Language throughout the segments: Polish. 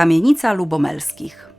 Kamienica Lubomelskich.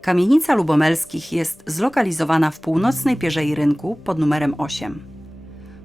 Kamienica Lubomelskich jest zlokalizowana w północnej pierzei rynku pod numerem 8.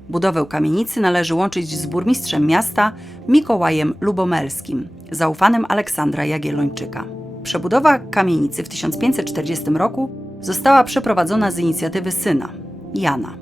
Budowę kamienicy należy łączyć z burmistrzem miasta Mikołajem Lubomelskim, zaufanym Aleksandra Jagiellończyka. Przebudowa kamienicy w 1540 roku została przeprowadzona z inicjatywy syna, Jana.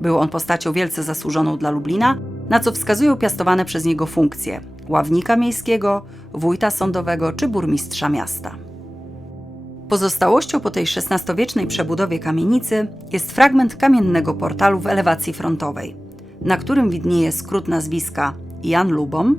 Był on postacią wielce zasłużoną dla Lublina, na co wskazują piastowane przez niego funkcje ławnika miejskiego, wójta sądowego czy burmistrza miasta. Pozostałością po tej XVI-wiecznej przebudowie kamienicy jest fragment kamiennego portalu w elewacji frontowej, na którym widnieje skrót nazwiska Jan Lubom,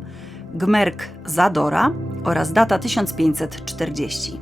Gmerk Zadora oraz data 1540.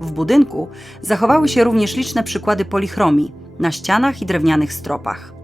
W budynku zachowały się również liczne przykłady polichromii na ścianach i drewnianych stropach.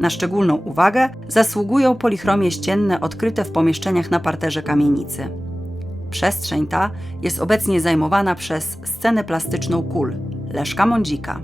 Na szczególną uwagę zasługują polichromie ścienne odkryte w pomieszczeniach na parterze kamienicy. Przestrzeń ta jest obecnie zajmowana przez scenę plastyczną kul Leszka Mądzika.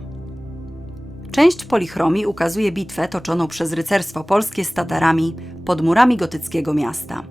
Część polichromii ukazuje bitwę toczoną przez rycerstwo polskie z Tatarami pod murami gotyckiego miasta.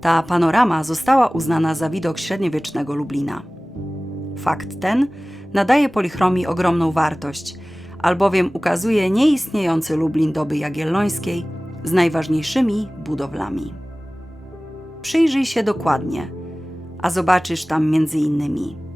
Ta panorama została uznana za widok średniowiecznego Lublina. Fakt ten nadaje polichromii ogromną wartość, albowiem ukazuje nieistniejący Lublin doby jagiellońskiej z najważniejszymi budowlami. Przyjrzyj się dokładnie, a zobaczysz tam między innymi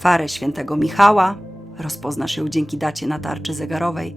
farę świętego Michała, rozpoznasz ją dzięki dacie na tarczy zegarowej,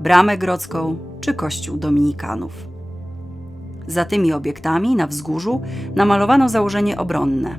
bramę grodzką czy kościół dominikanów. Za tymi obiektami na wzgórzu namalowano założenie obronne.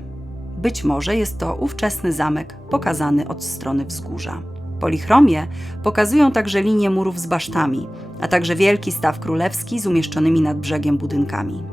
Być może jest to ówczesny zamek pokazany od strony wzgórza. Polichromie pokazują także linie murów z basztami, a także wielki staw królewski z umieszczonymi nad brzegiem budynkami.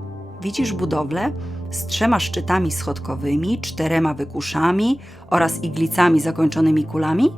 Widzisz budowlę z trzema szczytami schodkowymi, czterema wykuszami oraz iglicami zakończonymi kulami?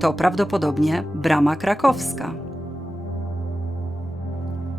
To prawdopodobnie brama krakowska.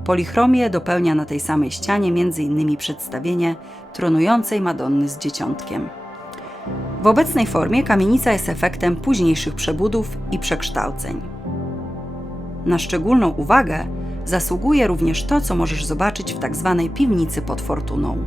Polichromię dopełnia na tej samej ścianie m.in. przedstawienie tronującej Madonny z dzieciątkiem. W obecnej formie kamienica jest efektem późniejszych przebudów i przekształceń. Na szczególną uwagę zasługuje również to, co możesz zobaczyć w tzw. Tak piwnicy pod fortuną.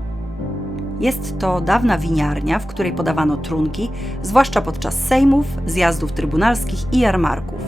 Jest to dawna winiarnia, w której podawano trunki, zwłaszcza podczas sejmów, zjazdów trybunalskich i jarmarków.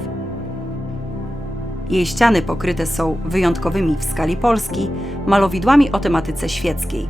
Jej ściany pokryte są wyjątkowymi w skali Polski malowidłami o tematyce świeckiej,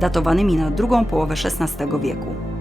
datowanymi na drugą połowę XVI wieku.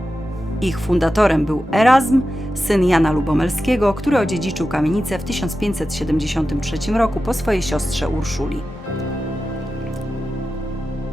Ich fundatorem był Erasm, syn Jana Lubomelskiego, który odziedziczył kamienicę w 1573 roku po swojej siostrze Urszuli.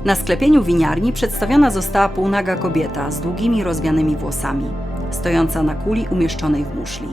Na sklepieniu winiarni przedstawiona została półnaga kobieta z długimi rozwianymi włosami, stojąca na kuli umieszczonej w muszli.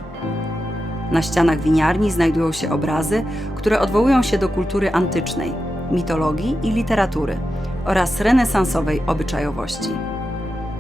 Na ścianach winiarni znajdują się obrazy, które odwołują się do kultury antycznej, mitologii i literatury oraz renesansowej obyczajowości.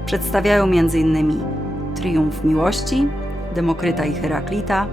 Przedstawiają m.in. Triumf Miłości, Demokryta i Heraklita,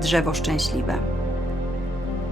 Drzewo Szczęśliwe.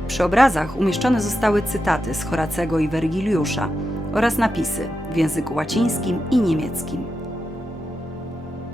Przy obrazach umieszczone zostały cytaty z Horacego i Wergiliusza oraz napisy w języku łacińskim i niemieckim.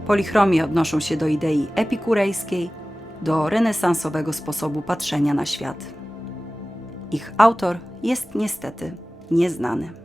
Polichromie odnoszą się do idei epikurejskiej, do renesansowego sposobu patrzenia na świat. Ich autor jest niestety nieznany.